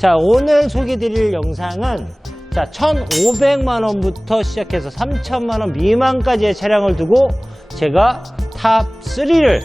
자, 오늘 소개드릴 영상은 자, 1,500만 원부터 시작해서 3천만 원 미만까지의 차량을 두고 제가 탑 3를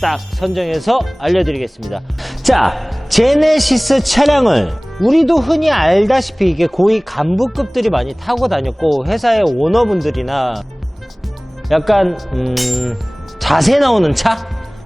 딱 선정해서 알려드리겠습니다. 자, 제네시스 차량을 우리도 흔히 알다시피 이게 고위 간부급들이 많이 타고 다녔고 회사의 오너분들이나 약간 음, 자세 나오는 차?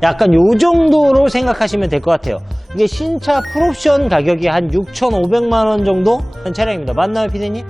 약간 요 정도로 생각하시면 될 것 같아요. 이게 신차 풀옵션 가격이 한 6,500만 원 정도 한 차량입니다. 맞나요, 피디님?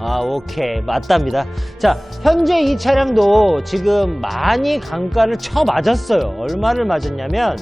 아, 오케이. 맞답니다. 자, 현재 이 차량도 지금 많이 강가를 쳐 맞았어요. 얼마를 맞았냐면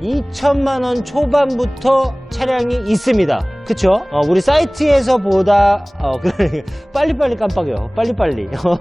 2천만 원 초반부터 차량이 있습니다. 그쵸? 어, 우리 사이트에서 보다, 어, 빨리빨리 깜빡여. 빨리빨리. 어?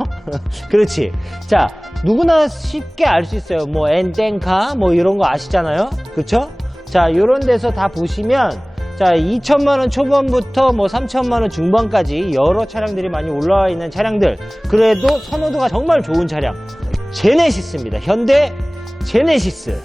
그렇지. 자, 누구나 쉽게 알 수 있어요. 뭐, 엔땡카, 뭐, 이런 거 아시잖아요? 그쵸? 자, 요런 데서 다 보시면, 자, 2천만 원 초반부터 뭐 3천만 원 중반까지 여러 차량들이 많이 올라와 있는 차량들. 그래도 선호도가 정말 좋은 차량. 제네시스입니다. 현대 제네시스.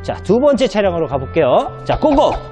자, 두 번째 차량으로 가볼게요. 자, 고고!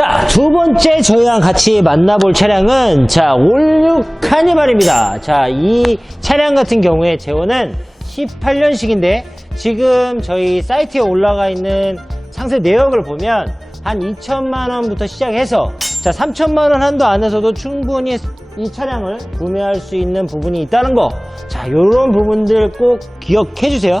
자, 두 번째 저희랑 같이 만나볼 차량은, 자, 올류 카니발입니다. 자, 이 차량 같은 경우에 제원은 18년식인데, 지금 저희 사이트에 올라가 있는 상세 내역을 보면, 한 2천만 원부터 시작해서, 자, 3천만 원 한도 안에서도 충분히 이 차량을 구매할 수 있는 부분이 있다는 거. 자, 요런 부분들 꼭 기억해 주세요.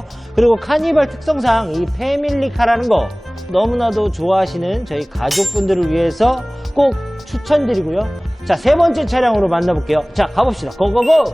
그리고 카니발 특성상 이 패밀리카라는 거 너무나도 좋아하시는 저희 가족분들을 위해서 꼭 추천드리고요. 자, 세 번째 차량으로 만나볼게요. 자, 가봅시다. 고고고!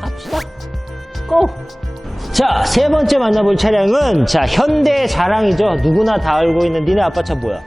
갑시다. 고! 자, 세 번째 만나볼 차량은 자, 현대 자랑이죠. 누구나 다 알고 있는 니네 아빠 차 뭐야?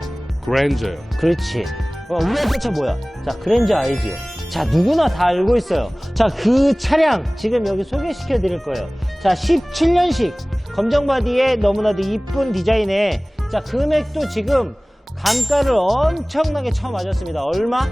그랜저요. 그렇지. 어, 우리 아빠 차 뭐야? 자, 그랜저 알지요? 자, 누구나 다 알고 있어요. 자, 그 차량 지금 여기 소개시켜 드릴 거예요. 자, 17년식 검정 바디에 너무나도 이쁜 디자인에 자, 금액도 지금 감가를 엄청나게 처음 맞았습니다. 얼마?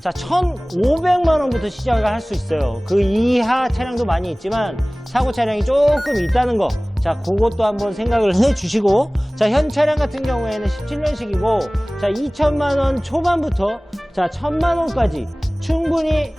자, 1,500만 원부터 시작을 할 수 있어요. 그 이하 차량도 많이 있지만 사고 차량이 조금 있다는 거. 자, 그것도 한번 생각을 해 주시고 자, 현 차량 같은 경우에는 17년식이고 자, 2천만 원 초반부터 자, 1천만 원까지 충분히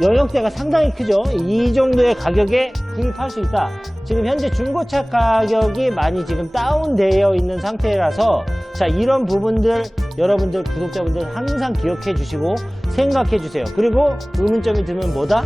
영역대가 상당히 크죠. 이 정도의 가격에 구입할 수 있다. 지금 현재 중고차 가격이 많이 지금 다운되어 있는 상태라서 자 이런 부분들 여러분들 구독자분들 항상 기억해 주시고 생각해 주세요. 그리고 의문점이 들면 뭐다?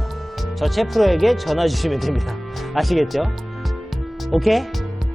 저 채프로에게 전화 주시면 됩니다. 아시겠죠? 오케이?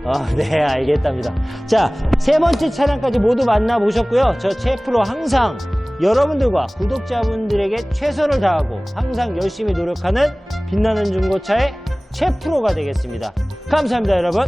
어, 네, 알겠답니다. 자, 세 번째 차량까지 모두 만나보셨고요. 저 채프로 항상 여러분들과 구독자분들에게 최선을 다하고 항상 열심히 노력하는 빛나는 중고차의 채프로가 되겠습니다. 감사합니다, 여러분.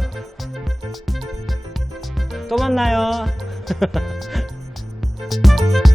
또 만나요.